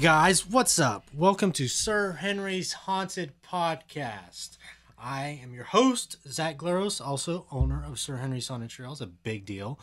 Guys, what's up? Welcome to Sir Henry's Haunted Podcast. I am your host, Zach Glaros, also owner of Sir Henry's Haunted Trails, a big deal.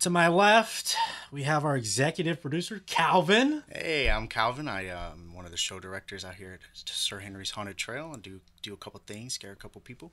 To my left, we have our executive producer, Calvin. Hey, I'm Calvin. I am one of the show directors out here at Sir Henry's Haunted Trail and do do a couple things, scare a couple people.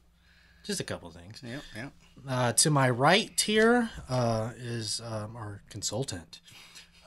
Just a couple things. Yep, yep. Uh, to my right here uh, is um, our consultant,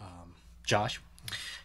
um, Josh.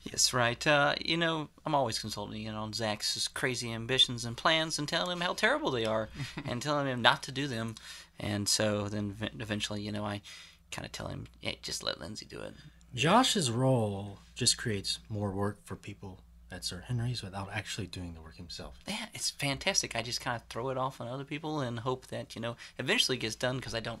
Yes, right. Uh, you know, I'm always consulting you know, on Zach's crazy ambitions and plans and telling him how terrible they are and telling him not to do them. And so then eventually, you know, I kind of tell him, hey, just let Lindsay do it. Josh's role just creates more work for people at Sir Henry's without actually doing the work himself. Yeah, it's fantastic. I just kind of throw it off on other people and hope that, you know, eventually it gets done because I don't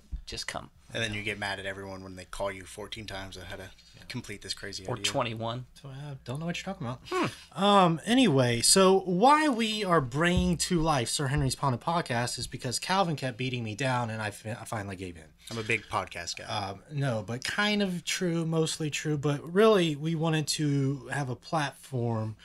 just come. And then you get mad at everyone when they call you 14 times on how to complete this crazy Or idea. 21. So I don't know what you're talking about. Um. Anyway, so why we are bringing to life Sir Henry's Haunted Podcast is because Calvin kept beating me down, and I, fi- I finally gave in. I'm a big podcast guy. Um, no, but kind of true, mostly true. But really, we wanted to have a platform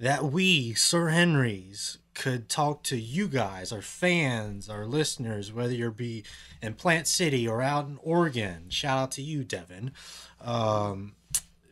that we, Sir Henry's, could talk to you guys, our fans, our listeners, whether you're be in Plant City or out in Oregon. Shout out to you, Devin. Um,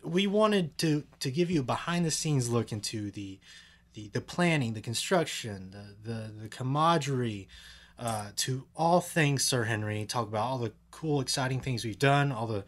we wanted to to give you a behind the scenes look into the the, the planning, the construction, the the, the camaraderie, uh, to all things Sir Henry. Talk about all the cool, exciting things we've done, all the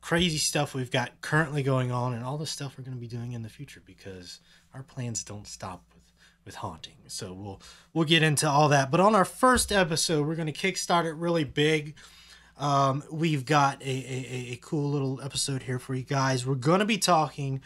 crazy stuff we've got currently going on, and all the stuff we're going to be doing in the future because our plans don't stop with haunting. So we'll we'll get into all that. But on our first episode, we're going to kickstart it really big. Um, we've got a, a, a- a cool little episode here for you guys. We're going to be talking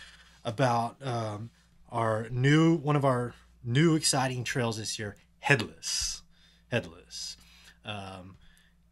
about um, our new one of our new exciting trails this year, Headless. Headless. Um,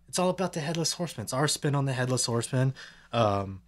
it's all about the Headless Horseman. It's our spin on the Headless Horseman. Um,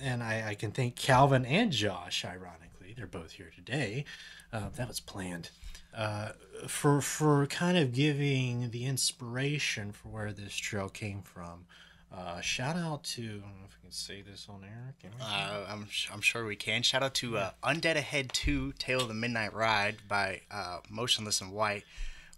and I, I can thank Calvin and Josh, ironically, they're both here today. Uh, that was planned. Uh, for for kind of giving the inspiration for where this trail came from. Uh, shout out to I don't know if we can say this on air. Can we? Uh, I'm, I'm sure we can. Shout out to uh, Undead Ahead 2 Tale of the Midnight Ride by uh, Motionless In White.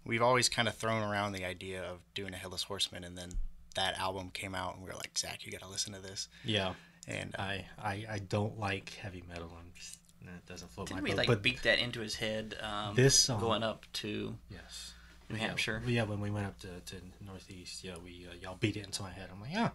We've always kind of thrown around the idea of doing a Headless Horseman, and then that album came out, and we were like, Zach, you got to listen to this. yeah, And uh, I, I I don't like heavy metal. I'm just that doesn't float Didn't my we, boat. like, but beat that into his head um, This song- going up to yes, New Hampshire? Yeah, yeah, when we went up to, to Northeast, yeah, we uh, y'all beat it into my head. I'm like, yeah,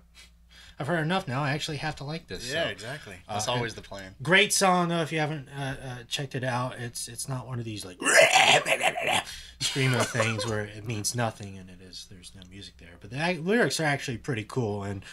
I've heard enough now. I actually have to like this. yeah, so. exactly. That's uh, always the plan. Great song though. If you haven't uh, uh, checked it out, it's it's not one of these like screaming things where it means nothing and it is there's no music there. But the ac- lyrics are actually pretty cool and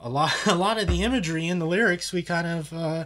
a lot a lot of the imagery in the lyrics we kind of uh,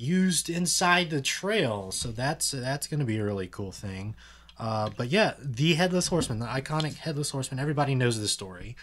used inside the trail. So that's that's going to be a really cool thing. Uh, but yeah, the headless horseman, the iconic headless horseman. Everybody knows the story.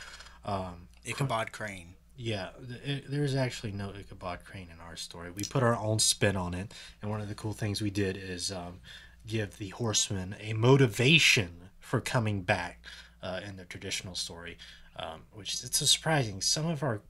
Um, Ichabod Crane. yeah, it, there's actually no Ichabod Crane in our story. We put our own spin on it, and one of the cool things we did is um, give the horseman a motivation for coming back uh, in the traditional story, um, which it's surprising. Some of our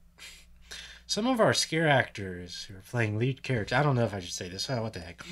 some of our scare actors who are playing lead characters, I don't know if I should say this, oh, what the heck,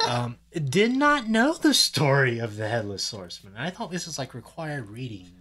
um, did not know the story of the Headless Horseman. I thought this was like required reading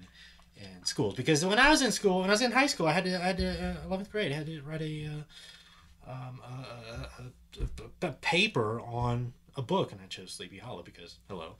in schools because when I was in school, when I was in high school, I had to, I had to, uh, 11th grade, I had to write a, uh, um, a, a, a, a paper on a book, and I chose Sleepy Hollow because, hello,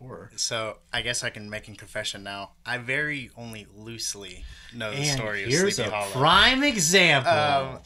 horror. So I guess I can make a confession now. I very only loosely know the And story of here's Sleepy a Hollow. prime example. Um,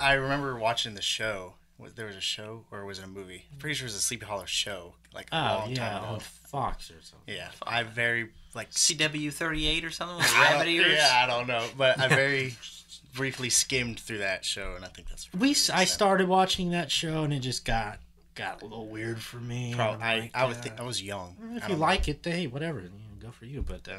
I remember watching the show. There was a show, or was it a movie? I'm pretty sure it was a Sleepy Hollow show, like a oh, long yeah, time on ago. Fox or something. Yeah, I very like CW thirty eight or something with rabbit ears. Yeah, I don't know, but I very briefly skimmed through that show, and I think that's We, s- I started watching that show, and it just got got a little weird for me. Probably, I like, I was uh, I was young. If you don't know. like it, hey, whatever, you know, go for you. But uh,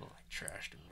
look like trash to me.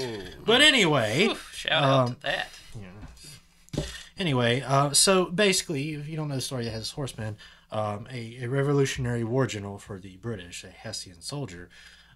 Whoa. But anyway, Oof, shout out Um, to that. Yeah. Anyway, uh, so basically, if you don't know the story of Headless Horseman, um, a, a Revolutionary War general for the British, a Hessian soldier,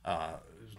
uh,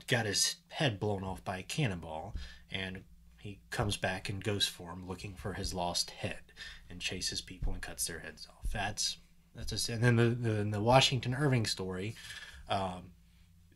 got his head blown off by a cannonball, and he comes back in ghost form looking for his lost head and chases people and cuts their heads off. That's That's a, and then the, the the Washington Irving story. Um,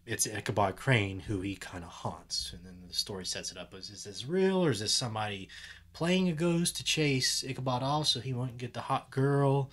it's Ichabod Crane who he kind of haunts, and then the story sets it up as is this real or is this somebody playing a ghost to chase Ichabod off so he won't get the hot girl?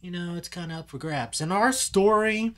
You know, it's kind of up for grabs. In our story,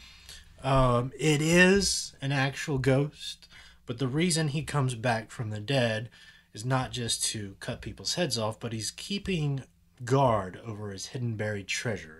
um, it is an actual ghost, but the reason he comes back from the dead is not just to cut people's heads off, but he's keeping guard over his hidden buried treasure,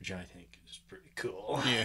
which I think is pretty cool. Yeah.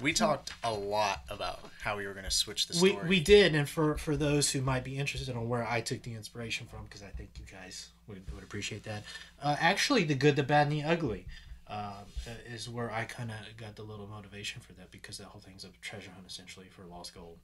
We talked a lot about how we were going to switch the We, story. we did, and for, for those who might be interested on where I took the inspiration from, because I think you guys would, would appreciate that. Uh, actually, the good, the bad, and the ugly uh, is where I kind of got the little motivation for that, because that whole thing's a treasure hunt essentially for lost gold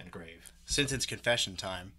and a grave. Since it's confession time,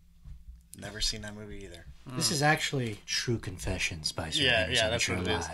never seen that movie either. This is actually True Confessions by Sir Yeah, Henry yeah, that's what it is.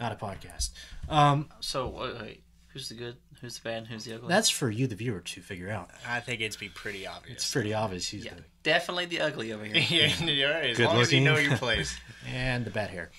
Live, not a podcast. Um, So wait, wait, who's the good? Who's the bad? Who's the ugly? that's for you, the viewer, to figure out. I think it'd be pretty obvious. It's pretty obvious who's yeah, the definitely the ugly over here. yeah, you're right. As Good long as you know your place. and the bad hair.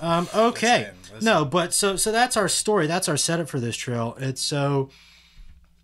Um, okay, Listen, listen. no, but so so that's our story. That's our setup for this trail. It's so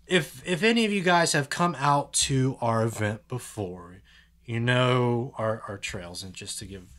if if any of you guys have come out to our event before, you know our our trails, and just to give you uh,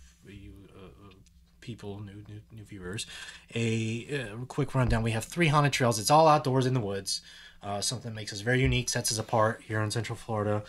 people new, new new viewers a quick rundown, we have three haunted trails. It's all outdoors in the woods. Uh, something that makes us very unique, sets us apart here in Central Florida,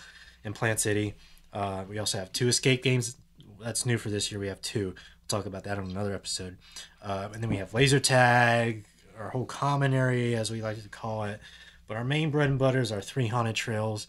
in Plant City. Uh, we also have two escape games. That's new for this year. We have two. We'll talk about that on another episode. Uh, and then we have laser tag, our whole common area, as we like to call it. But our main bread and butter is our three haunted trails,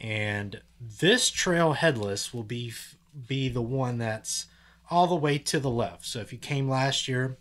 and this trail headless will be be the one that's all the way to the left. So if you came last year,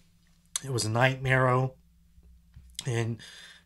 it was Night Marrow, and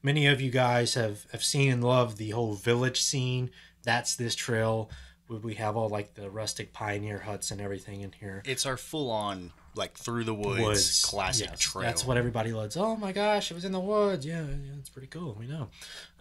many of you guys have have seen and loved the whole village scene. That's this trail. We- We have all like the rustic pioneer huts and everything in here. It's our full on, like, through the woods, classic yes, trail. That's what everybody loves. Oh my gosh, it was in the woods. Yeah, yeah, it's pretty cool. We know.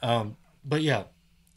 Um, but yeah,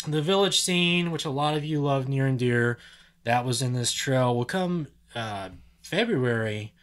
the village scene, which a lot of you love near and dear, that was in this trail. We'll come uh, February.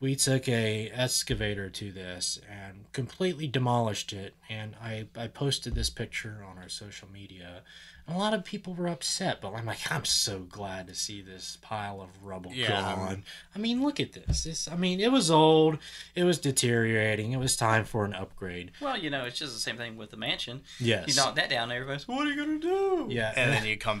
We took a excavator to this and completely demolished it. And I, I posted this picture on our social media. And a lot of people were upset, but I'm like, I'm so glad to see this pile of rubble Yeah, I'm- gone. I mean, look at this. This, I mean, it was old. It was deteriorating. It was time for an upgrade. Well, you know, it's just the same thing with the mansion. Yes. You knock that down, everybody's, what are you gonna do? yeah. and then you come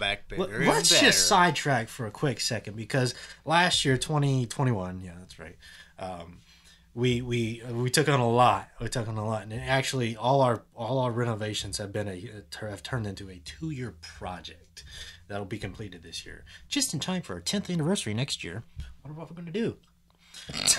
back bigger. Let, let's better. just sidetrack for a quick second because last year, 2021, yeah, that's right. Um, we we we took on a lot. We took on a lot, and actually, all our all our renovations have been a have turned into a two year project that'll be completed this year, just in time for our 10th anniversary next year. What are we going to do?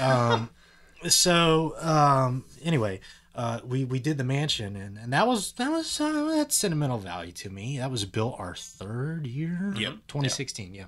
Um, so um, anyway, uh, we we did the mansion, and, and that was that was uh, that's sentimental value to me. That was built our third year. Yep. 2016. Yeah.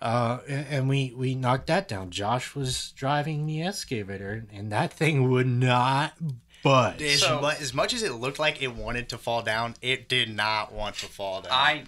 Uh, and, and we we knocked that down. Josh was driving the excavator, and that thing would not budge. As, So- mu- as much as it looked like it wanted to fall down, it did not want to fall down. I th-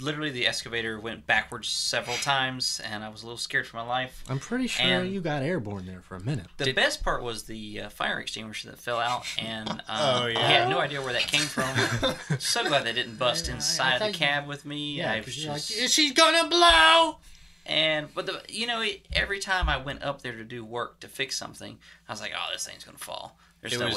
literally the excavator went backwards several times, and I was a little scared for my life. I'm pretty sure And- you got airborne there for a minute. The best part was the uh, fire extinguisher that fell out, and um, Oh, yeah. I had no idea where that came from. so glad that didn't bust I- I inside thought the you- cab with me. Yeah, I was because you're like, just, she's gonna blow. and but the you know every time I went up there to do work to fix something, I was like, oh, this thing's gonna fall. There's it no was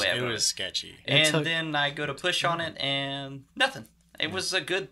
way. I'm it was sketchy. and took- then I go to push on it, and nothing. It was a good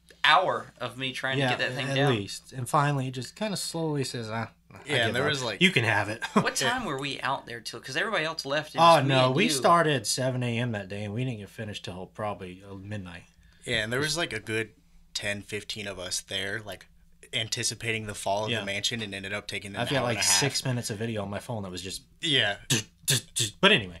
hour of me trying Yeah, to get that thing at down. least. And finally, just kind of slowly says, ah, Yeah, and there up. was, like- you can have it. What time were we out there till? Because everybody else left. It oh no, we you. started at 7 a.m. that day, and we didn't get finished till probably uh, midnight. Yeah, and there was like a good 10, 15 of us there, like anticipating the fall of Yeah. the mansion, and ended up taking an I've hour got and like a half. six minutes of video on my phone that was just Yeah, but anyway,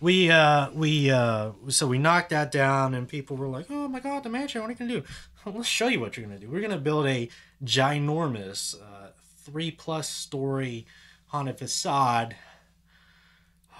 we uh we uh so we knocked that down and people were like, "Oh my god, the mansion! What are you gonna do?" Well, let's show you what you're gonna do. We're gonna build a ginormous uh, three plus story haunted facade.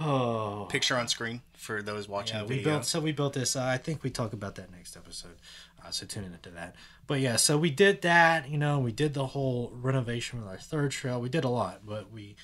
Oh, picture on screen for those watching yeah, the we built so we built this. Uh, I think we talk about that next episode. Uh, so tune into that. But yeah, so we did that. You know, we did the whole renovation with our third trail. We did a lot, but we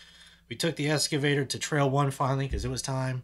we took the excavator to Trail One finally because it was time,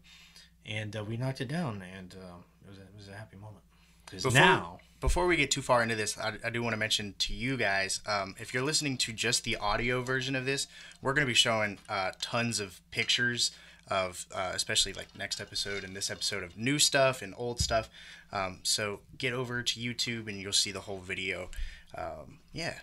and uh, we knocked it down, and uh, it was a, it was a happy moment. Because now, Before we get too far into this, I, I do want to mention to you guys um, if you're listening to just the audio version of this, we're going to be showing uh, tons of pictures of, uh, especially like next episode and this episode of new stuff and old stuff. Um, so get over to YouTube and you'll see the whole video. Um, yeah.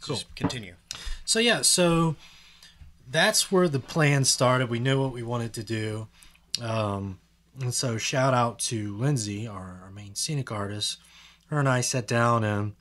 Cool. Just continue. So yeah, so that's where the plan started. We knew what we wanted to do. Um, and so shout out to Lindsay, our, our main scenic artist. Her and I sat down and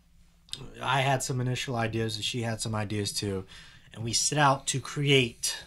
I had some initial ideas and she had some ideas too. And we set out to create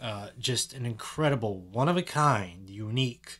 uh, just an incredible, one of a kind, unique.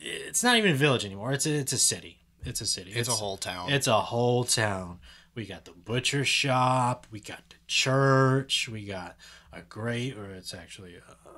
It's not even a village anymore. It's a, it's a city. It's a city. It's, a whole town. It's a whole town. We got the butcher shop. We got the church. We got a great, or it's actually, uh,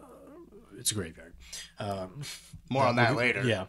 it's a graveyard. Um, More on that we- later. Yeah.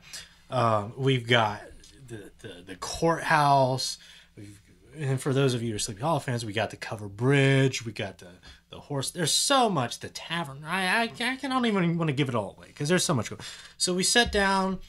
Um, we've got the, the, the courthouse. We've, and for those of you who are Sleepy Hollow fans, we got the cover bridge. We got the, the horse. There's so much. The tavern. I, I, I don't even want to give it all away because there's so much. So we sat down.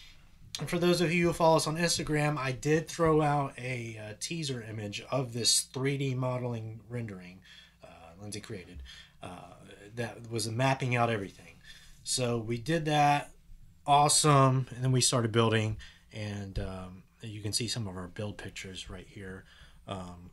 And for those of you who follow us on Instagram, I did throw out a, uh teaser image of this 3D modeling rendering uh, Lindsay created uh, that was mapping out everything. So we did that, awesome, and then we started building, and um, you can see some of our build pictures right here. Um,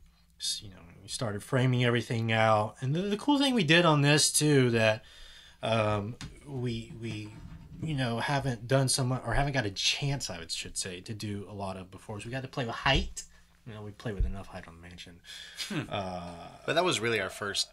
you know, we started framing everything out, and the, the cool thing we did on this too that um, we we you know haven't done so much or haven't got a chance I would should say to do a lot of before is we got to play with height. You know, we play with enough height on the mansion. But that was really our first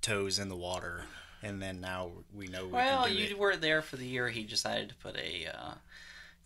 toes in the water. And then now we know we Well, can do you it. were there for the year he decided to put a uh,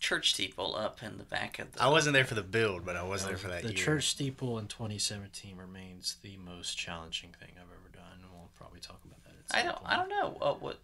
church steeple up in the back of the. I wasn't there for the build, but I was there for that the year. church steeple in 2017 remains the most challenging thing I've ever done. and We'll probably talk about that. At I don't. point. I don't know. Uh, what?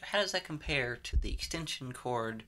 How does that compare to the extension cord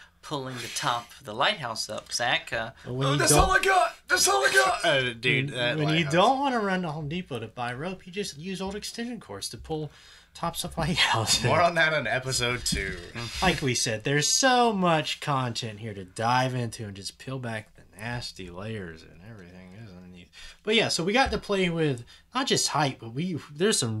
pulling the top of the lighthouse up, Zach? Uh, But when you don't, I got. That's all I got. Uh, dude, that when you don't want to run to Home Depot to buy rope, you just use old extension cords to pull tops of lighthouses. More on that on episode two. like we said, there's so much content here to dive into and just peel back the nasty layers and everything is underneath. But yeah, so we got to play with not just height, but we there's some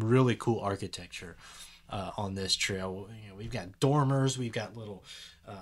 really cool architecture uh, on this trail. You know, we've got dormers, we've got little uh,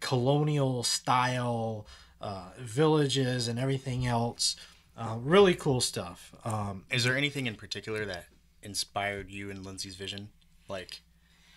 colonial style uh, villages and everything else. Uh, really cool stuff. Um, Is there anything in particular that inspired you and Lindsay's vision? Like,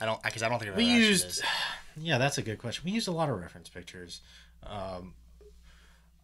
I don't, because I don't think I've we used yeah that's a good question. We used a lot of reference pictures. Um,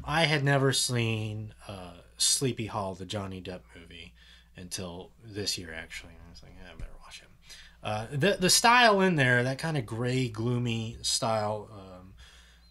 i had never seen uh, sleepy hollow the johnny depp movie until this year actually. I was like yeah, i better watch it uh, the, the style in there that kind of gray gloomy style um,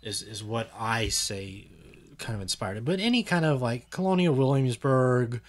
is, is what i say uh, kind of inspired it. But any kind of like colonial williamsburg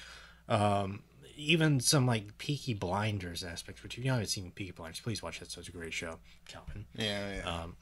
um, even some like Peaky Blinders aspects, which if you haven't seen Peaky Blinders, please watch that. So it's a great show, Calvin. Yeah, yeah. Um,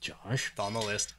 Josh, It's on the list.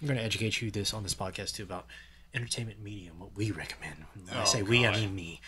I'm going to educate you this on this podcast too about entertainment medium, what we recommend. When I Oh, say we, I mean me.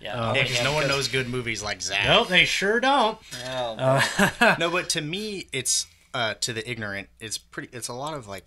yeah. Uh, Yeah, 'cause yeah, no one knows good movies like Zach. Nope, they sure don't. Oh, Uh, No, but to me, it's uh, to the ignorant. It's pretty. It's a lot of like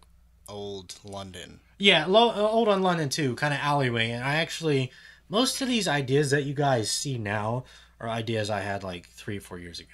old London. yeah, low, uh, old on London too, kind of alleyway. And I actually, most of these ideas that you guys see now are ideas I had like three or four years ago.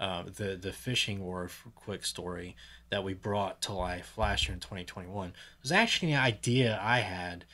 Uh, the the fishing wharf quick story that we brought to life last year in 2021 was actually an idea I had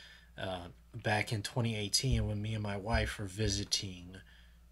uh, back in 2018 when me and my wife were visiting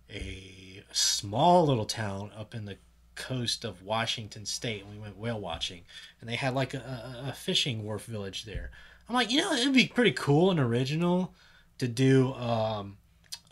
a small little town up in the coast of Washington State, and we went whale watching, and they had like a, a, a fishing wharf village there. I'm like, you know, it'd be pretty cool and original to do um,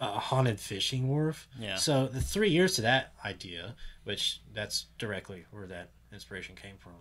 a haunted fishing wharf. Yeah. So the three years to that idea, which that's directly where that inspiration came from,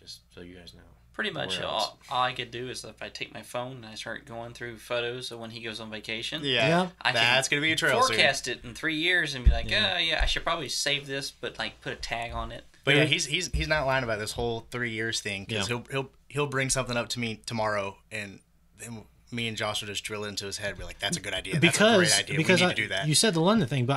just so you guys know. Pretty much all, all I could do is if I take my phone and I start going through photos of when he goes on vacation. Yeah, Yeah. I can that's gonna be a trail soon. Forecast it in three years and be like, Yeah. oh yeah, I should probably save this, but like put a tag on it. But yeah, Yeah. he's he's he's not lying about this whole three years thing because Yeah. he'll he'll he'll bring something up to me tomorrow, and then me and Josh would just drill into his head. We're like, "That's a good idea. That's because a great idea. because we need I, to do that." you said the London thing, but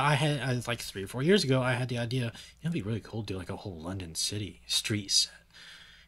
I had I, like three or four years ago I had the idea. You know, it'd be really cool to do like a whole London city street set.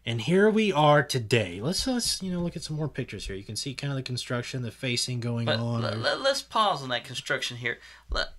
And here we are today. Let's let's you know look at some more pictures here. You can see kind of the construction, the facing going But on. let, let, us pause on that construction here. Let,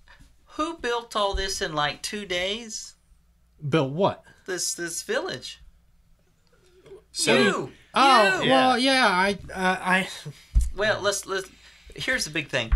who built all this in like two days? Built what? This this village. So- you. Oh you. well, yeah. I uh, I Well, let's let's. Here's the big thing.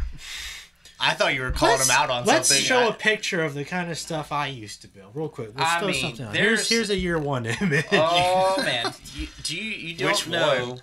I thought you were calling let's, him out on let's something. show I- a picture of the kind of stuff I used to build, real quick. Let's I throw mean, something. On. there's- Here's here's a year one image. Oh man, you, do you you don't Which know one?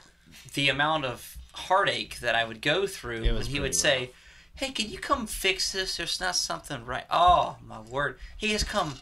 the amount of heartache that I would go through It when he would pretty say, "Hey, can you come fix this? There's not something right." Oh my word, he has come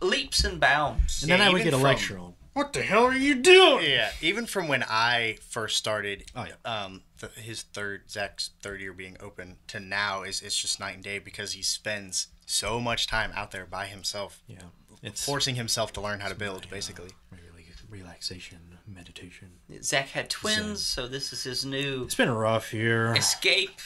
leaps and bounds. and then Yeah, I would get a from- lecture on. What the hell are you doing? Yeah, even from when I first started, Oh, yeah. um, the, his third Zach's third year being open to now is it's just night and day because he spends so much time out there by himself, Yeah, it's forcing himself to learn how to build, basically. really relaxation, meditation. Zach had twins, so this is his new It's been a rough year. escape.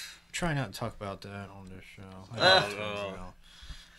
Try not to talk about that on this show. Uh.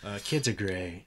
uh, kids are great.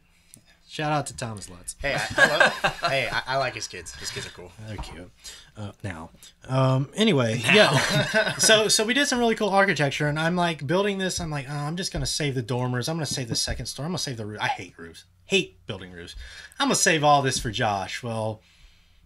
Shout out to Thomas Lutz. Hey, I, I love, hey, I, I like his kids. His kids are cool. They're cute. Uh, now, um, anyway, yeah. so, so we did some really cool architecture, and I'm like building this. I'm like, oh, I'm just gonna save the dormers. I'm gonna save the second story. I'm gonna save the roof. I hate roofs. Hate building roofs. I'm gonna save all this for Josh. Well,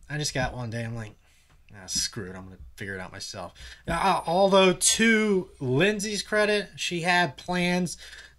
I just got one day. I'm like, screw it. I'm gonna figure it out myself. Now, although to Lindsay's credit, she had plans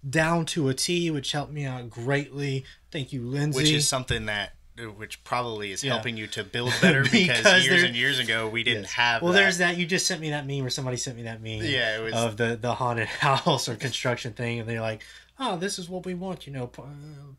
down to a T, which helped me out greatly. Thank you, Lindsay. Which is something that, uh, which probably is Yeah. helping you to build better because, Because years there- and years ago we didn't Yes. have. Well, that. there's that. You just sent me that meme, or somebody sent me that meme. Yeah, it was- of the the haunted house or construction thing, and they're like, "Oh, this is what we want," you know, uh,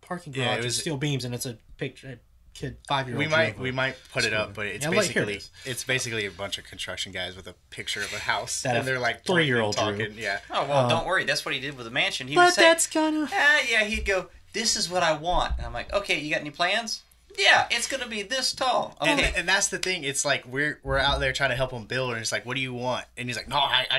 parking garage Yeah, with was- steel beams, and it's a picture, a kid, five year old. We might we might put it up, but it's Yeah, like, it basically it's basically a bunch of construction guys with a picture of a house, That and they're like three-year-old pointing, drew. talking. Yeah, Oh well, don't worry. That's what he did with the mansion. He would Uh, But say, that's kind of Ah, yeah, he'd go, This is what I want. And I'm like, Okay, you got any plans? Yeah, it's gonna be this tall. and, Okay. and that's the thing. It's like we're we're out there trying to help him build, and it's like, what do you want? And he's like, no, I, I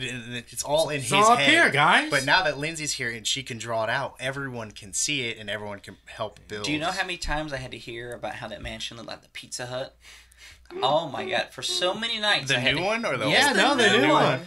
and it's all in it's his all up head. here, guys. But now that Lindsay's here and she can draw it out, everyone can see it, and everyone can help build. Do you know how many times I had to hear about how that mansion looked like the Pizza Hut? Oh my god! For so many nights, the I had new to- one or the yeah, old? no, the new new one. one.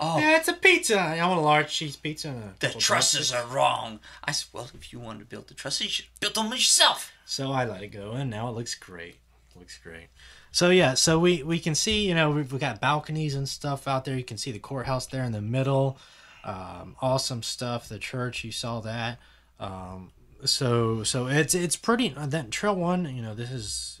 Oh, Yeah, it's a pizza. I want a large cheese pizza. And a the trusses are wrong. I said, well, if you wanted to build the trusses, you should build them yourself. So I let it go, and now it looks great. Looks great. So yeah, so we we can see, you know, we've, we got balconies and stuff out there. You can see the courthouse there in the middle. Um, awesome stuff. The church, you saw that. Um, so so it's it's pretty. Uh, that trail one, you know, this is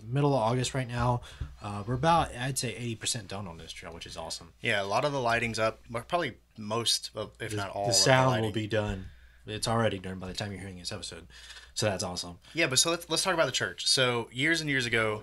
middle of August right now. Uh, we're about I'd say eighty percent done on this trail, which is awesome. Yeah, a lot of the lighting's up. Probably most, of, if not all, the sound will be done. It's already done by the time you're hearing this episode. So that's awesome. Yeah, but so let's let's talk about the church. So years and years ago,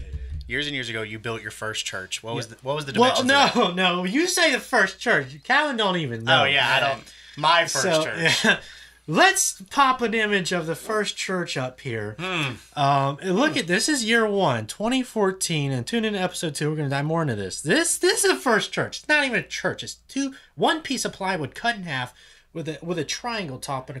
years and years ago, you built your first church. What was the, what was the Well, dimensions? of no, no. You say the first church. Calvin don't even know. Oh yeah, I don't. My first so, church. yeah. Let's pop an image of the first church up here. Hmm. Um, and look at this is year one, 2014, and tune in to episode two. We're gonna dive more into this. This this is the first church. It's not even a church. It's two one piece of plywood cut in half with a with a triangle top and a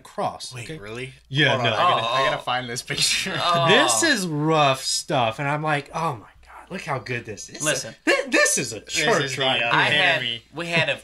cross. Wait, okay? really? Yeah, Hold on, no. I, gotta, I Oh. gotta find this picture. Oh. This is rough stuff, and I'm like, oh my god, look how good this is. Listen. Thi- this is a church, is the, right? uh. I had we had a, a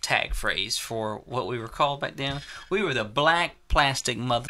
tag phrase for what we were called back then. We were the black plastic mother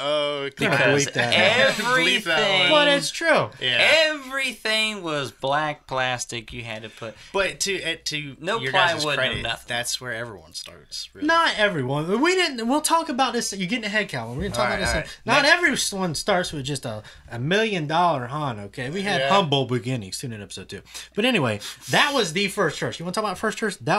oh, Gonna because that out. Bleep everything that but it's true. yeah. everything was black plastic. You had to put But to uh, to No your guys' plywood, no credit, nothing. that's where everyone starts. Really. Not everyone. We didn't. We'll talk about this. You're getting ahead, Calvin. We're gonna talk All about right, this. all right. Not Next- everyone starts with just a, a million dollar hon. Okay, we had Yeah. humble beginnings. Tune in episode two. But anyway, that was the first church. You want to talk about first church? That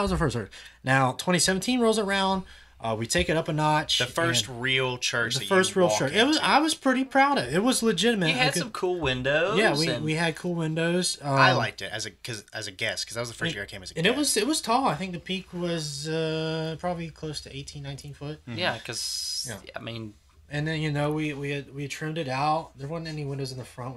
was the first church. Now 2017 rolls around. Uh, we take it up a notch. The first real church. the that first you real walk church. It was. I was pretty proud of. it. It was legitimate. you had could- some cool windows. Yeah, we, we had cool windows. Um, I liked it as a cause, as a guest because that was the first year I came as a and guest. it was it was tall. I think the peak was uh, probably close to 18, 19 foot. yeah, because Yeah. I mean And then you know we we had, we trimmed it out. There weren't any windows in the front,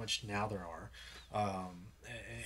which now there are. Um,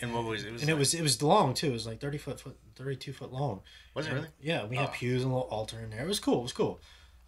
And what was it? Was and it was it was long too. It was like thirty foot, foot thirty two foot long. Was it really? Yeah, we had Oh. pews and a little altar in there. It was cool. It was cool.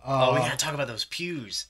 Oh, we Uh, gotta talk about those pews.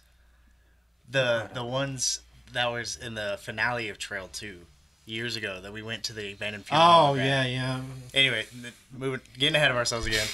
The the ones that was in the finale of Trail Two years ago that we went to the abandoned funeral. Oh yeah, yeah. Anyway, moving, getting ahead of ourselves again,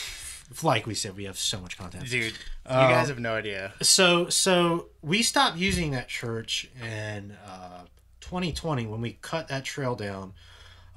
Like we said, we have so much content. dude. You Uh, guys have no idea. So so we stopped using that church in uh, 2020 when we cut that trail down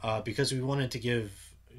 uh, because we wanted to give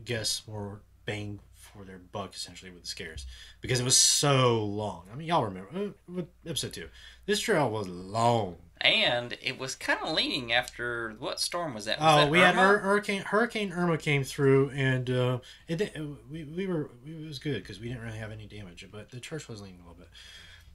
guests more bang for their buck essentially with the scares because it was so long. I mean, y'all remember uh, episode two. This trail was long. And it was kind of leaning after what storm was that? Was Oh, that we had Irma? Hur- hurricane Hurricane Irma came through, and uh, it, di- we, we were it was good because we didn't really have any damage, but the church was leaning a little bit.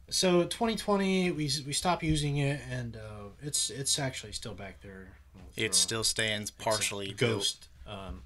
So 2020, we we stopped using it, and uh, it's it's actually still back there. It still stands it's a partially built. ghost. Um,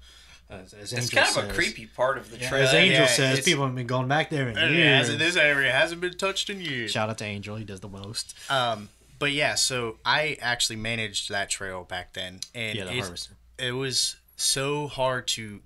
as, as It's Angel kind of a creepy part of the Yeah, trail. as Angel yeah, says, people have been going back there in years. hasn't- this area hasn't been touched in years. Shout out to Angel, he does the most. Um, but yeah, so I actually managed that trail back then, and Yeah, the it's- harvester. it was so hard to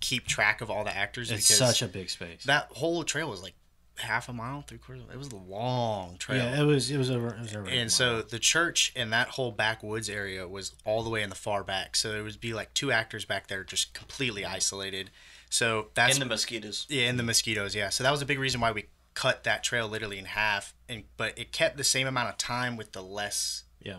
keep track of all the actors It's because such a big space. that whole trail was like half a mile, three quarters. It was a long trail. yeah, it was it was over. It was over. a and so the church and that whole backwoods area was all the way in the far back. So there would be like two actors back there just completely isolated. So that's in the mosquitoes. yeah, and the mosquitoes, yeah. So that was a big reason why we cut that trail literally in half, and but it kept the same amount of time with the less. yeah,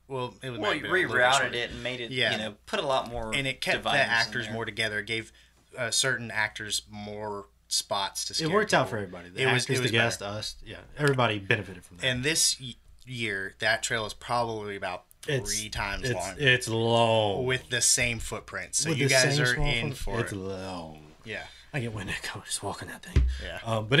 Well, it was Well, you rerouted it and made it, Yeah. you know, put a lot more. and it kept the actors more together. It gave uh, certain actors more spots to. See it scare worked out for everybody. The It was- actors, it was the guests, us. Yeah, everybody benefited from that. And this year, that trail is probably about three It's- times it's long it's long. with the same footprint. So With you guys are in foot- for it's it. long. Yeah, I get winded going just walking that thing. yeah. Um, but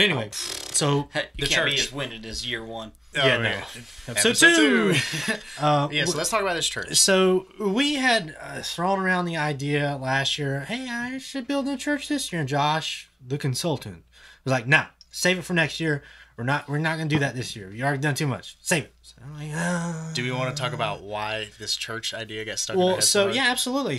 anyway, so Hey, You The can't be church. as winded as year one. yeah, Oh, no. yeah. Episode, Episode two. two. uh, Yeah, so let's talk about this church. so we had uh, thrown around the idea last year. Hey, I should build a church this year. And Josh, the consultant, was like, "Nah, save it for next year. We're not. We're not gonna do that this year. You already done too much. Save it." So I'm like, ah. Do we want to talk about why this church idea got stuck? Well, so yeah, absolutely.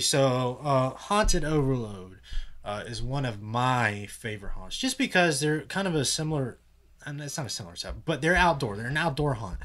So, uh, Haunted Overload uh, is one of my favorite haunts, just because they're kind of a similar. And it's not a similar stuff, but they're outdoor. They're an outdoor haunt,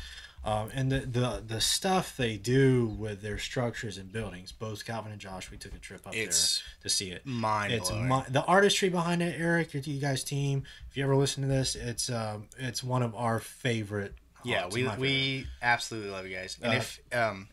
um, and the, the the stuff they do with their structures and buildings. Both Calvin and Josh, we took a trip up It's there to see it. mind It's blowing. my, the artistry behind it, Eric, your you guys team. If you ever listen to this, it's um, it's one of our favorite. yeah, haunts, we favorite. we absolutely love you guys. And Uh, if um,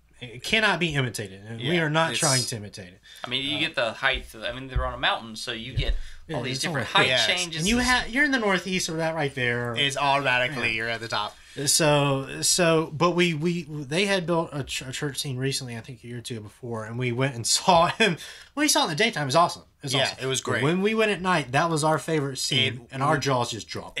it cannot be imitated. and we are not trying to imitate it. I mean, you get the height. Of, I mean, they're on a mountain, so you get Yeah, all these different height Yeah, changes. And you have you're in the northeast or that right there. it's automatically you're at the top. So so, but we we they had built a, ch- a church scene recently, I think a year or two before, and we went and saw him. When we saw it in the daytime, it was awesome. It was Yeah, awesome. it was But great. when we went at night, that was our favorite scene, It- and our jaws just dropped.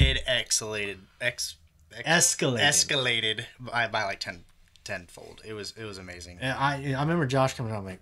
It escalated, ex, ex Escalated. escalated by, by like 10 tenfold. It was it was amazing. And I I remember Josh coming out I'm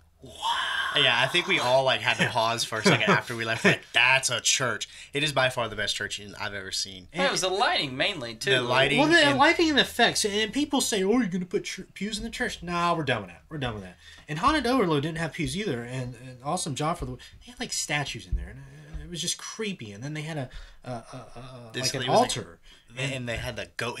like, Yeah, I think we all like had to pause for a second after we left. Like, that's a church. It is by far the best church I've ever seen. Well, it was the lighting mainly too. The lighting- well, the and- lighting and effects, and people say, "Oh, you're gonna put ch- pews in the church?" Nah, we're done with that. We're done with that. And Haunted Overload didn't have pews either, and, and awesome job for the. They had like statues in there, and it was just creepy. And then they had a, a, a, a like an was like- altar. And, and they had the goat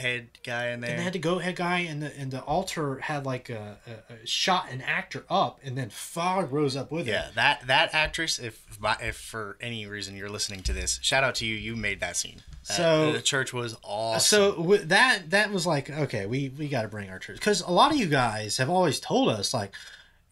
head guy in there. and they had the goat head guy, and the and the altar had like a, shot an actor up, and then fog rose up with yeah, it. that that actress. If if for any reason you're listening to this, shout out to you. You made that scene. So- the church was awesome. So that that was like okay, we we got to bring our church because a lot of you guys have always told us like,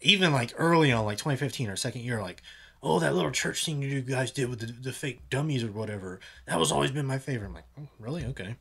even like early on, like 2015 or second year, like. Oh, that little church scene you guys did with the, the fake dummies or whatever. That was always been my favorite. I'm like, oh, really? Okay.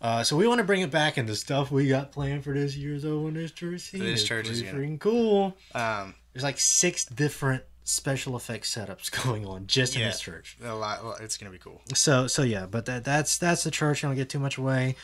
Uh, so we want to bring it back and the stuff we got planned for this year's Owen this church scene. This It's church is gonna- freaking cool. um, There's like six different special effects setups going on just in this church. a lot. well, It's gonna be cool. So so yeah, but that that's that's the church. I don't get too much away,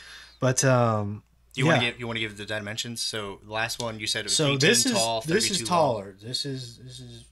but um. You yeah. want to give you want to give the dimensions. So the last one you said it was so 18 this is tall, this is 32 long. taller. This is this is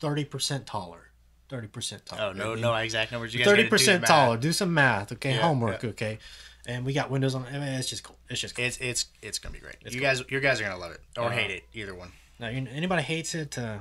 thirty percent taller. Thirty percent taller. Oh no, no exact numbers. You Thirty gotta do the percent taller. Do some math, okay? Yeah, Homework, yeah. okay? And we got windows on. I mean, it's just cool. It's just cool. It's it's it's gonna be great. It's you cool. guys, you guys are gonna love it or Uh, hate it. Either one. Now, you- anybody hates it, uh,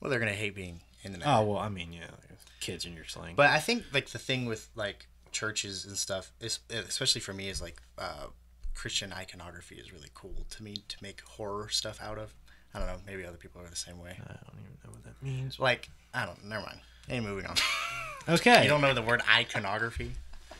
Well, they're gonna hate being in the. Oh well, I mean, yeah, kids in your slang. But I think like the thing with like churches and stuff is especially for me is like uh, Christian iconography is really cool to me to make horror stuff out of. I don't know. Maybe other people are the same way. I don't even know what that means. Like I don't. Never mind. Hey, moving on. Okay, you don't know the word iconography?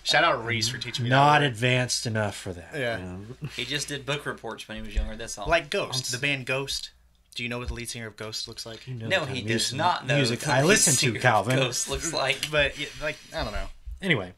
Shout out to Reese for teaching me. not that word. advanced enough for that. Yeah. you know? He just did book reports when he was younger. That's all. like Ghost, the band Ghost. Do you know what the lead singer of Ghost looks like? You know no, he does not know. Music the I lead listen to, Calvin. Ghost looks like. But like I don't know. Anyway,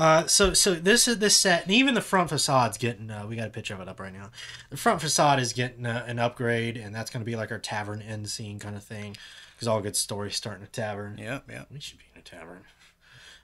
uh, so so this is this set, and even the front facade's getting. Uh, we got a picture of it up right now. The front facade is getting uh, an upgrade, and that's going to be like our tavern end scene kind of thing, because all good stories start in a tavern. Yeah, yeah. We should be in a tavern.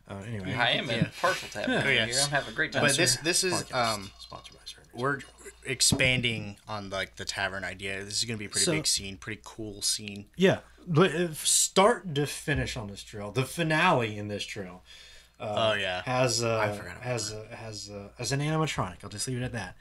Uh, anyway, I am in Yeah. partial tab Yeah. Oh, here. yes. I'm having a great time. But this this is Podcast um sponsored by Sir. we're expanding on like the tavern idea. This is gonna be a pretty So- big scene, pretty cool scene. Yeah, but if start to finish on this trail, the finale in this trail oh yeah. has uh, I forgot has uh, has uh, as an animatronic. I'll just leave it at that.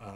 Uh,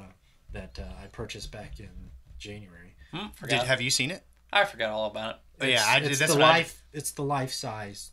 that uh, I purchased back in January. Hmm, Did, forgot. have you seen it? I forgot all about it. Oh, yeah, I, it's that's the what I- life. It's the life size.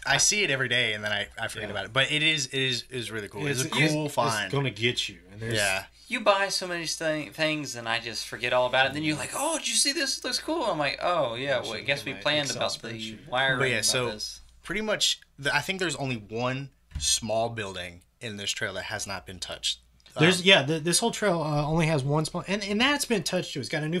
I, see it every day, and then I, I forget Yeah. about it. But it is it is is really cool. It's, a cool it's find. It's gonna get you. And there's, yeah, You buy so many th- things, and I just forget all about it. And Then you're like, "Oh, did you see this? It looks cool." I'm like, "Oh yeah." Well, I guess we planned about the wiring. But yeah, about so- this. Pretty much. The, I think there's only one small building in this trail that has not been touched. There's Um, yeah. The, this whole trail uh, only has one spot, and and that's been touched too. It's got a new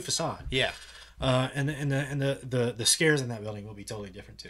facade. yeah. Uh, and the, and the and the, the the scares in that building will be totally different too.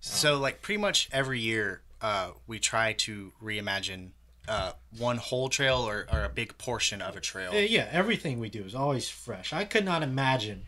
So like pretty much every year, uh, we try to reimagine uh, one whole trail or, or a big portion of a trail. Uh, yeah, everything we do is always fresh. I could not imagine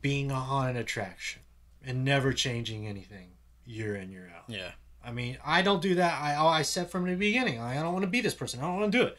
being on an attraction and never changing anything year in year out. Yeah. I mean, I don't do that. I I said from the beginning, I don't want to be this person. I don't want to do it.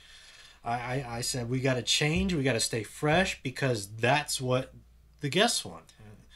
I, I, I said we got to change. We got to stay fresh because that's what the guests want.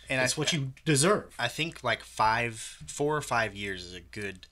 And That's I, what you deserve. I think like five, four or five years is a good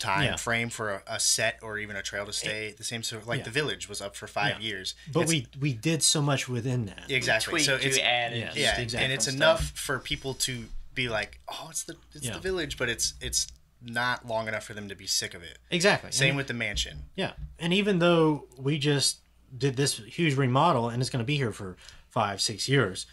time Yeah. frame for a, a set or even a trail to stay eh, the same. So like Yeah. the village was up for five Yeah. years. But It's- we we did so much within that. exactly. tweaked, so it's added, yeah, yeah, exactly. and it's enough stuff. for people to be like, oh, it's the it's Yeah. the village, but it's it's not long enough for them to be sick of it. Exactly. Same And- with the mansion. Yeah, and even though we just did this huge remodel and it's going to be here for five, six years,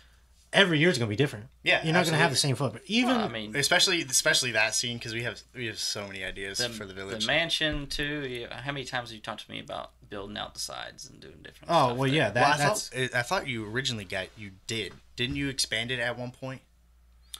every year is going to be different. Yeah, you're not going to have the same footprint. Even Well, I mean, Especially especially that scene because we have we have so many ideas the, for the village. the mansion too. How many times have you talked to me about building out the sides and doing different? oh stuff well, there? yeah, that well, I that's thought I thought you originally got you did. Didn't you expand it at one point?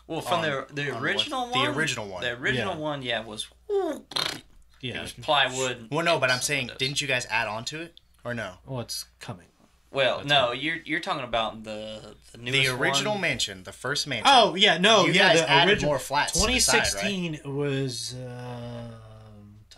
Well, from on- the the on what- original the one. original one. The original Yeah. one, yeah, was it yeah. was plywood. Well, no, but I'm saying, windows. didn't you guys add on to it or no? Well, it's coming. Well, no, you're you're talking about the the, The original one. mansion, the first mansion. Oh yeah, no, You yeah, guys the added original more flats to the side, right? 2016 was um,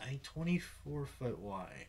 I think 24 foot wide,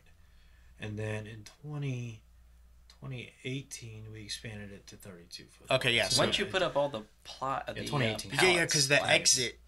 and then in 20 2018 we expanded it to 32 foot. Okay, yeah, wide. so- Once you put up all the plot, of the, 2018. Uh, yeah, yeah, because the pallets. exit,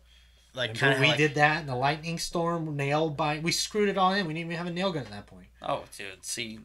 like kind of we like, did that in the lightning storm nailed by we screwed it all in. We didn't even have a nail gun at that point. Oh, dude, see,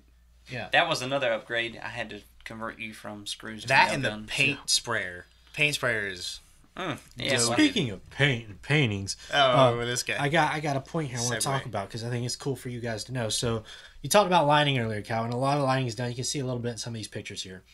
Yeah. that was another upgrade. I had to convert you from screws to that nail and the guns. paint sprayer. Paint sprayer is Mm, yeah, Dope. Speaking of paint and paintings, oh Uh, this guy. I got I got a point here I want to talk about because I think it's cool for you guys to know. So you talked about lighting earlier, Cal, and A lot of lighting is done. You can see a little bit in some of these pictures here.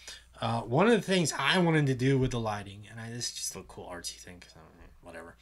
Uh, one of the things I wanted to do with the lighting, and I, this is just a cool artsy thing, 'cause I don't know, whatever.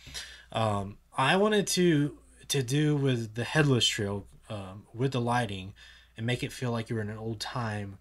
Um, I wanted to to do with the headless trail um, with the lighting and make it feel like you're in an old time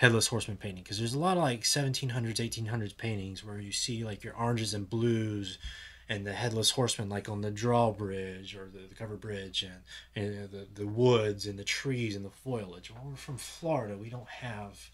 headless horseman painting because there's a lot of like 1700s 1800s paintings where you see like your oranges and blues and the headless horseman like on the drawbridge or the, the covered bridge and, and uh, the, the woods and the trees and the foliage well we're from florida we don't have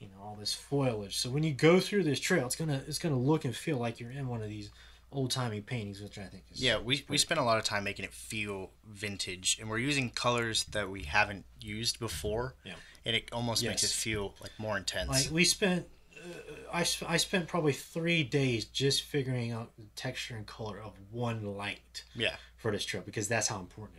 you know all this foliage so when you go through this trail it's gonna it's gonna look and feel like you're in one of these old-timey paintings which i think is yeah, we we spent a lot of time making it feel vintage, and we're using colors that we haven't used before. Yeah. And it almost makes it feel like more intense. Like we spent, uh, I, sp- I spent probably three days just figuring out the texture and color of one light yeah, for this trip because that's how important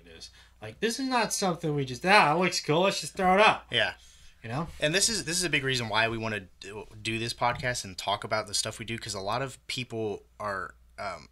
it is. Like this is not something we just ah it looks cool let's just throw it up. yeah. You know, And this is this is a big reason why we want to do, do this podcast and talk about the stuff we do because a lot of people are um,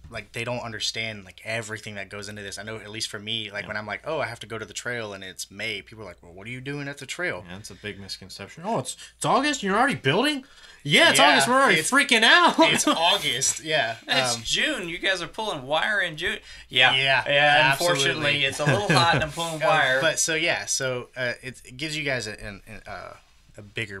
like they don't understand like everything that goes into this. I know at least for me, like when I'm like, oh, I have to go to the trail and it's May, people are like, well, what are you doing at the trail? yeah, it's a big misconception. Oh, it's it's August. You're already building. Yeah, it's Yeah, August. We're already it's- freaking out. It's August, yeah. It's Um, June. You guys are pulling wire in June. Yeah, Yeah, yeah. absolutely. Unfortunately, it's a little hot and I'm pulling uh, wire. but so yeah, so uh, it, it gives you guys a, an, an, uh, a bigger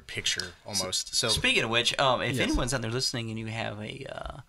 picture almost. So, Speaking of which, um, if Yes. anyone's out there listening and you have a uh,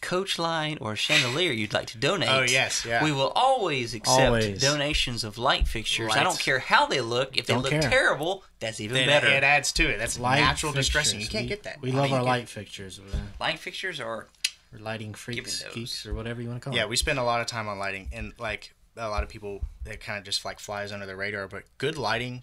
coach line or a chandelier you'd like to donate, Oh, yes, yeah. we will always accept Always. donations of light fixtures. I don't care how they look. If they Don't look care. terrible, that's even then better. it adds to it. That's Light natural distressing. You can't We- get that. We How love do our light fixtures. Or, light fixtures are or lighting freaks, geeks, or whatever you want to call Yeah, it. we spend a lot of time on lighting, and like a lot of people, it kind of just like flies under the radar. But good lighting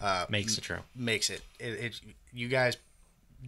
uh, Makes the trail. makes it. It, it. You guys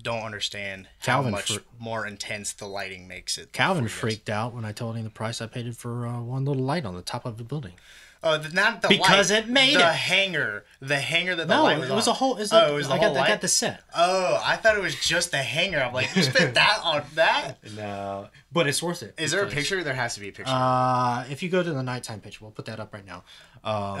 don't understand Calvin how much fr- more intense the lighting makes it. Calvin for you guys. freaked out when I told him the price I paid for uh, one little light on the top of the building. Oh, the, not the Because light, it made the it. hanger, the hanger that the No, light it was, was on. a whole. It's oh, it was the I whole got, I got the set. Oh, I thought it was just the hanger. I'm like, you spent that on that? No, but it's worth it. Is there a picture? There has to be a picture. Uh, if you go to the nighttime picture, we'll put that up right now. Um,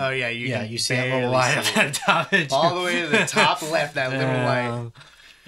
oh yeah, you yeah, you see that little light it. at the top. all the way to the top left. That little light.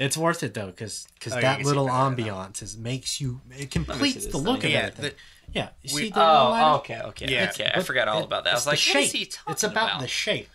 It's worth it though, because Oh, yeah, that little it ambiance is makes you it completes the thing. look of Yeah, everything. the- yeah, you we- see the? Oh, okay, okay, Yeah. okay. I forgot all it- about that. I it's was like, shape. is he talking It's about, about? the shape.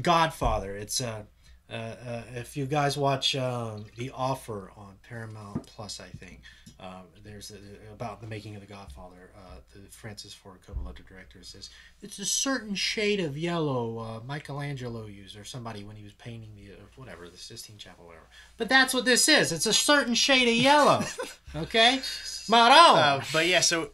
Godfather. It's uh, uh, uh, if you guys watch um, The Offer on Paramount Plus, I think um, there's a, about the making of the Godfather. Uh, the Francis Ford Coppola, director, says it's a certain shade of yellow uh, Michelangelo used or somebody when he was painting the uh, whatever the Sistine Chapel, whatever. But that's what this is. It's a certain shade of yellow. okay, Maron. Uh, but yeah, so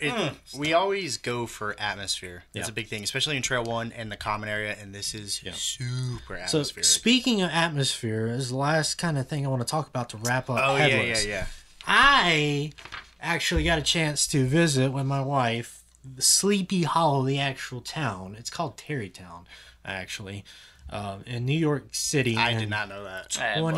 it, we always go for atmosphere. That's Yeah. a big thing, especially in Trail One and the common area. And this is Yeah. super So speaking of atmosphere, is the last kind of thing I want to talk about to wrap up. oh yeah, yeah, yeah. I actually got a chance to visit with my wife Sleepy Hollow, the actual town. It's called Tarrytown, actually, um, in New York City. I did not know that. Uh, 20 well,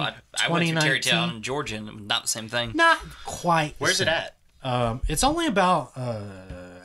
I, I went to 2019. Tarrytown, Georgia, and not the same thing. Not quite. the Where's it at? Um, it's only about uh,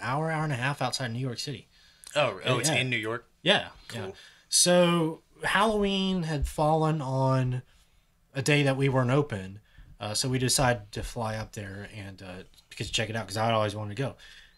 hour, hour and a half outside New York City. Oh, oh, it's yeah. in New York. Yeah. Yeah. Cool. So Halloween had fallen on a day that we weren't open. Uh, so we decided to fly up there and uh, because check it out because I always wanted to go,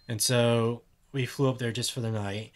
and so we flew up there just for the night.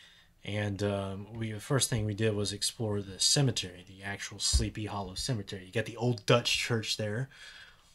And um, we the first thing we did was explore the cemetery, the actual Sleepy Hollow Cemetery. You got the old Dutch church there,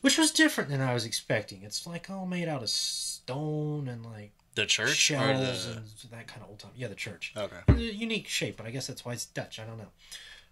which was different than I was expecting. It's like all made out of stone and like The church or shells the? and that kind of old time. Yeah, the church Okay. unique shape, but I guess that's why it's Dutch. I don't know.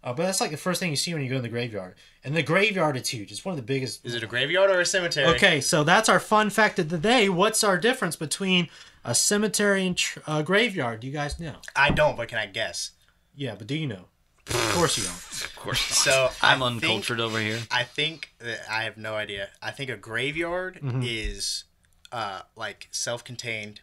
Uh, but that's like the first thing you see when you go in the graveyard. And the graveyard is huge. It's one of the biggest. Is it a graveyard or a cemetery? Okay, so that's our fun fact of the day. What's our difference between a cemetery and tr- a graveyard? Do you guys know? I don't, but can I guess? Yeah, but do you know? Of course you don't. Of course So I'm I think- uncultured over here. I think that I have no idea. I think a graveyard Mm-hmm. is uh, like self-contained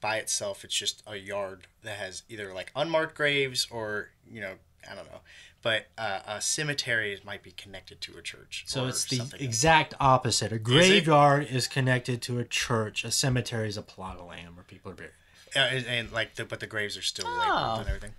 by itself. It's just a yard that has either like unmarked graves or you know I don't know. But uh, a cemetery might be connected to a church. So it's the something. exact opposite. A graveyard is, connected to a church. A cemetery is a plot of land where people are buried. Uh, and, and, like the, but the graves are still labeled Oh. and everything.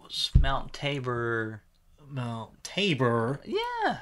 Was Mount Tabor. Mount Tabor. Yeah.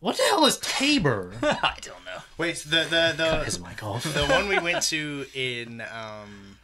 What the hell is Tabor? I don't know. Wait, so the the the His mic off. the one we went to in um,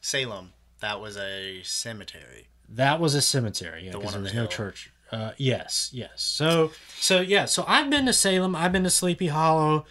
Salem that was a cemetery. That was a cemetery, yeah, The because one there was the no hill. church. Uh, yes, yes. So, so yeah. So I've been to Salem. I've been to Sleepy Hollow.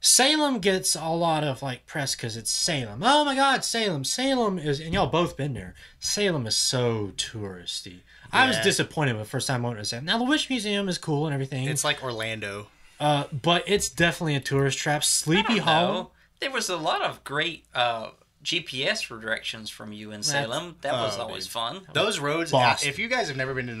Salem gets a lot of like press because it's Salem. Oh my God, Salem! Salem is, and y'all both been there. Salem is so touristy. I was Yeah. disappointed the first time I went to Salem. Now the Witch Museum is cool and everything, It's like Orlando. uh, but it's definitely a tourist trap. Sleepy Hollow. No. There was a lot of great uh, GPS for directions from you in Salem. That was oh, always dude. fun. Those roads, Boston. if you guys have never been to the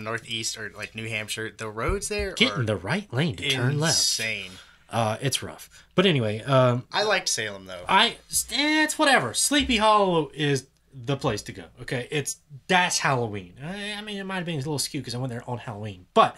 Northeast or like New Hampshire, the roads there Get are in the right lane to turn left. insane. Uh, it's rough, but anyway, um, I liked Salem though. I eh, it's whatever. Sleepy Hollow is the place to go. Okay, it's that's Halloween. I, I mean, it might have been a little skewed because I went there on Halloween, but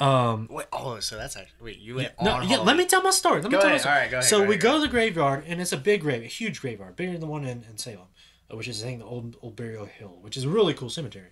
um, Wait, oh, so that's actually wait. You went no, on yeah. Let me tell my story. Let me Go tell ahead. my story. All right, go ahead, So go we ahead, go go to the graveyard, and it's a big grave, a huge graveyard, bigger than the one in, in Salem, uh, which is I think the old old burial hill, which is a really cool cemetery.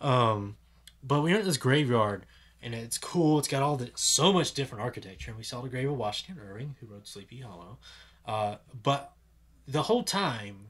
Um, but we went to this graveyard, and it's cool. It's got all the so much different architecture, and we saw the grave of Washington Irving, who wrote Sleepy Hollow. Uh, but the whole time,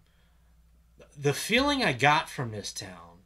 the feeling I got from this town,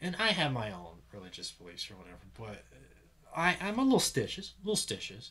and I have my own religious beliefs or whatever, but I, I'm a little stitches, little stitches.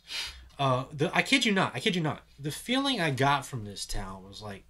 Uh, the, I kid you not, I kid you not. The feeling I got from this town was like,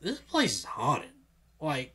this place is haunted. Like,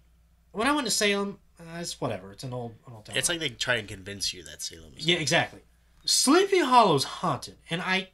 when I went to Salem, uh, it's whatever. It's an old, an old town. It's like they try and convince you that Salem is. Yeah, exactly. Sleepy Hollow's haunted, and I,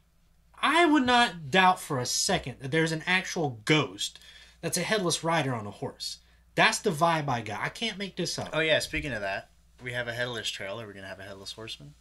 I would not doubt for a second that there's an actual ghost that's a headless rider on a horse. That's the vibe I got. I can't make this up. Oh yeah. Speaking of that, we have a headless trail. Are we gonna have a headless horseman?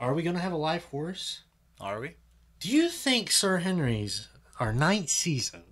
Are we gonna have a live horse? Are we? Do you think Sir Henry's our ninth season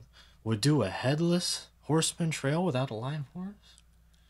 would do a headless horseman trail without a live horse?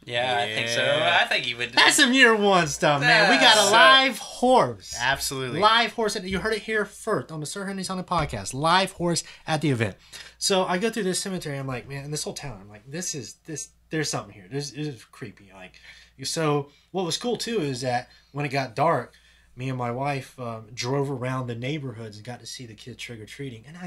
Yeah, I think so. I think he would. That's some year one stuff, man. We got a So- live horse. Absolutely. Live horse. You heard it here first on the Sir Henry's on the podcast. Live horse at the event. So I go through this cemetery. I'm like, man, and this whole town. I'm like, this is this. There's something here. This, this is creepy. Like, so what was cool too is that when it got dark, me and my wife um, drove around the neighborhoods and got to see the kids trick or treating, and I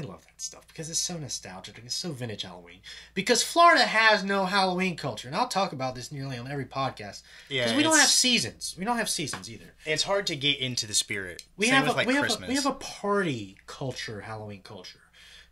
love that stuff because it's so nostalgic. and It's so vintage Halloween. Because Florida has no Halloween culture, and I'll talk about this nearly on every podcast. Yeah. Because we don't have seasons. We don't have seasons either. It's hard to get into the spirit. We Same have a, like we have a we have a party culture, Halloween culture,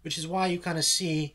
which is why you kind of see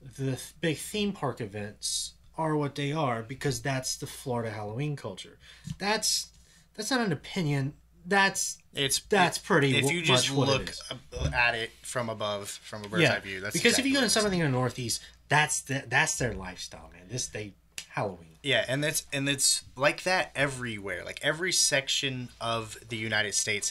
the th- big theme park events are what they are because that's the Florida Halloween culture. That's that's not an opinion. That's it's that's pretty. if you just what it look at it from above, from a bird's eye view, that's because if you go to something in the Northeast, that's the, that's their lifestyle, man. This they Halloween. Yeah, and that's and it's like that everywhere. Like every section of the United States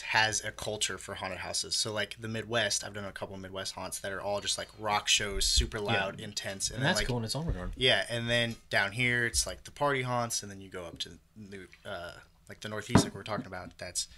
has a culture for haunted houses. So like the Midwest, I've done a couple of Midwest haunts that are all just like rock shows, super loud, intense, and, And that's like cool in its own regard. yeah, and then down here it's like the party haunts, and then you go up to new, uh, like the Northeast, like we're talking about. That's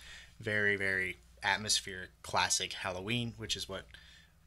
very very atmospheric, classic Halloween, which is what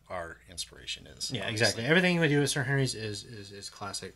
our inspiration is. Yeah, obviously. exactly. Everything we do at Sir Henry's is is, is classic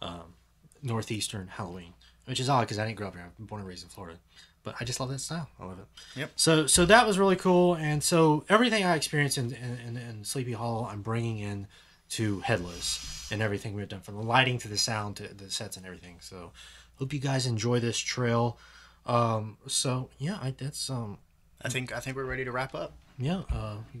um, northeastern Halloween, which is odd because I didn't grow up here. I'm born and raised in Florida, but I just love that style. I love it. Yep. So so that was really cool, and so everything I experienced in in, in, in Sleepy Hollow, I'm bringing in to Headless and everything we've done from the lighting to the sound to the sets and everything. So hope you guys enjoy this trail. Um, so yeah, I that's um I think I think we're ready to wrap up. yeah. Uh, you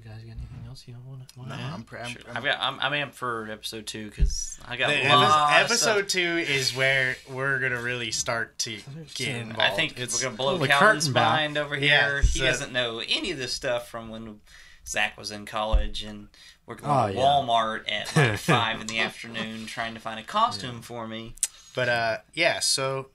guys got anything else you want to? No, I'm, pre- I'm, Sure. I'm I've got, I'm, I'm amped for episode two because I got The a epi- lot of episode stuff. two is where we're gonna really start to get involved. I think it's we're gonna blow Pull Calvin's mind over here. Yeah, he so- doesn't know any of this stuff from when Zach was in college and we're going Oh, to yeah. Walmart at like five in the afternoon trying to find a costume for me. but uh, yeah. So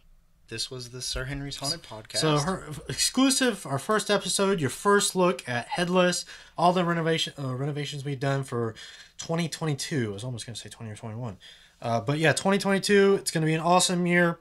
this was the Sir Henry's Haunted podcast. So her exclusive, our first episode, your first look at Headless, all the renovation uh, renovations we've done for 2022. I was almost going to say 20 or 21, uh, but yeah, 2022. It's going to be an awesome year.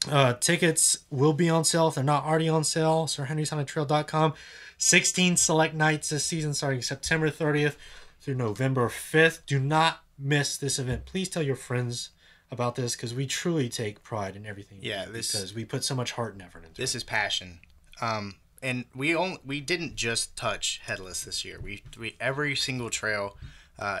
Uh, tickets will be on sale if they're not already on sale. SirHenry'sHauntedTrail.com. 16 select nights this season, starting September 30th through November 5th. Do not miss this event. Please tell your friends about this because we truly take pride in everything. Yeah, this- because we put so much heart and effort into it. this is passion. Um, and we only we didn't just touch headless this year. We we every single trail, uh,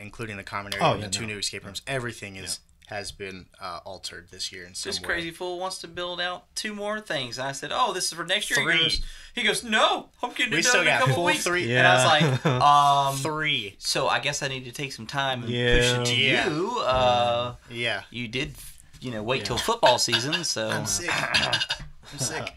including the common area Oh, and yeah, the two no. new escape rooms, everything is has been uh, altered this year in some This way. crazy fool wants to build out two more things. I said, "Oh, this is for next year." Three. He goes, he goes "No, I'm getting We it still done in a couple full weeks." three- And I was like, um, Three. so I guess I need to take some time and Yeah. push it to Yeah. you. Uh, Yeah. you did, you know, wait till football season. So I'm sick. I'm sick.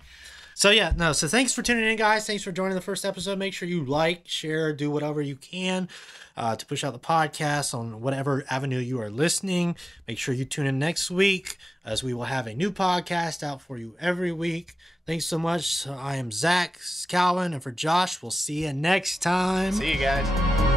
So yeah, no. So thanks for tuning in, guys. Thanks for joining the first episode. Make sure you like, share, do whatever you can uh, to push out the podcast on whatever avenue you are listening. Make sure you tune in next week as we will have a new podcast out for you every week. Thanks so much. I am Zach Calvin, and for Josh, we'll see you next time. See you guys.